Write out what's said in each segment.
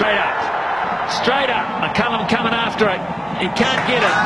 Straight up. Straight up. McCullum coming after it. He can't get it.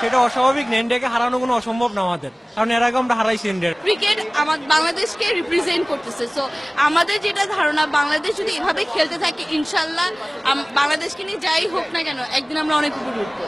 সেটা অস্বাভাবিক না ইন্ডিয়াকে হারানো কোনো অসম্ভব না আমাদের কারণ এর আগে আমরা হারাইছি ক্রিকেট আমার বাংলাদেশকে রিপ্রেজেন্ট করতেছে সো আমাদের যেটা ধারণা বাংলাদেশ যদি এভাবে খেলতে থাকে ইনশাল্লাহ বাংলাদেশকে নিয়ে যাই হোক না কেন একদিন আমরা অনেক উপরে উঠবো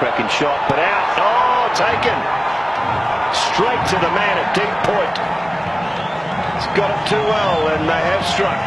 cracking shot, but out. Oh, taken. Straight to the man at deep point. He's got it too well, and they have struck.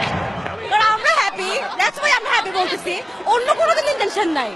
কারণ আমরা হ্যাপি দ্যাটস ওয়াই আমরা হ্যাপি বলতেছি অন্য কোনো দিন টেনশন নাই